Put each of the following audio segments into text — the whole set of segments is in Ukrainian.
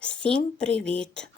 Всім привіт!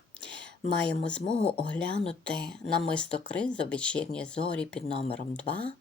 Маємо змогу оглянути намисто кризу вечірні зорі під номером 2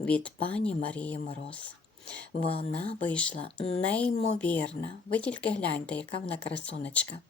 від пані Марії Мороз. Вона вийшла неймовірна. Ви тільки гляньте, яка вона красунечка.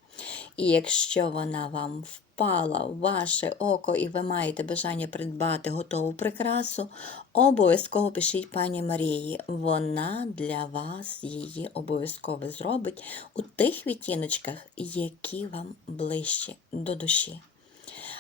І якщо вона вам впала в ваше око і ви маєте бажання придбати готову прикрасу, обов'язково пишіть пані Марії. Вона для вас її обов'язково зробить у тих відтіночках, які вам ближчі до душі.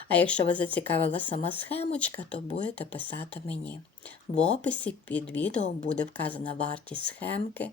А якщо вас зацікавила сама схемочка, то будете писати мені. В описі під відео буде вказана вартість схемки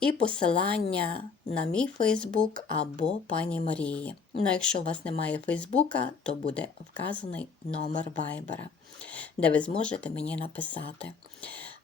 і посилання на мій Фейсбук або пані Марії. Ну, якщо у вас немає Фейсбука, то буде вказаний номер Вайбера, де ви зможете мені написати.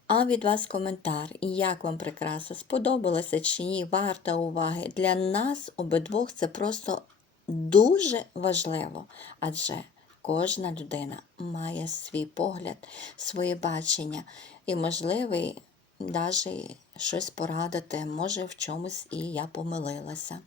А від вас коментар, як вам прикраса, сподобалася чи ні, варта уваги. Для нас обидвох це просто дуже важливо, адже кожна людина має свій погляд, своє бачення і можливий навіть щось порадити, може в чомусь і я помилилася.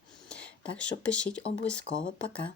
Так що пишіть обов'язково пока.